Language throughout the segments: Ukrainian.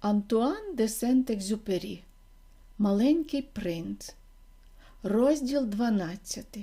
Антуан де Сент-Екзюпері Маленький принц. Розділ 12.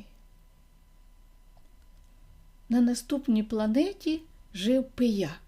На наступній планеті жив пияк.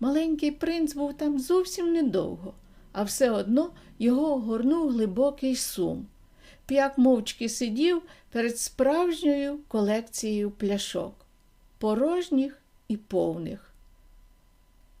Маленький принц був там зовсім недовго, а все одно його огорнув глибокий сум. П'як мовчки сидів перед справжньою колекцією пляшок, порожніх і повних.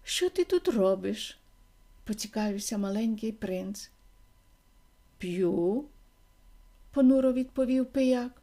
Що ти тут робиш? Поцікавився маленький принц. П'ю, понуро відповів пияк.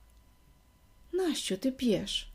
Нащо ти п'єш?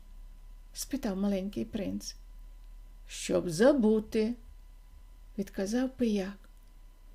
спитав маленький принц. Щоб забути, відказав пияк.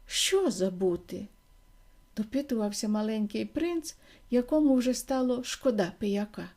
Що забути? допитувався маленький принц, якому вже стало шкода пияка.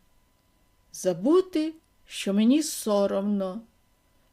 Забути, що мені соромно,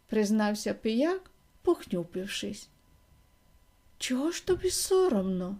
признався пияк, похнюпившись. Чого ж тобі соромно?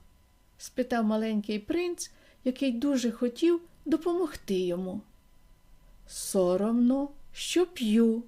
спитав маленький принц, який дуже хотів допомогти йому. Соромно, що п'ю,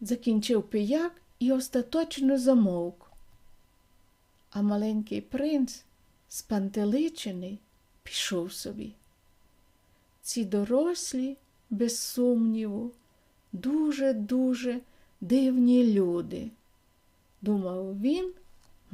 закінчив пияк і остаточно замовк. А маленький принц, спантеличений, пішов собі. Ці дорослі, без сумніву, дуже-дуже дивні люди, думав він,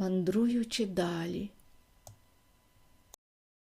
мандруючи далі.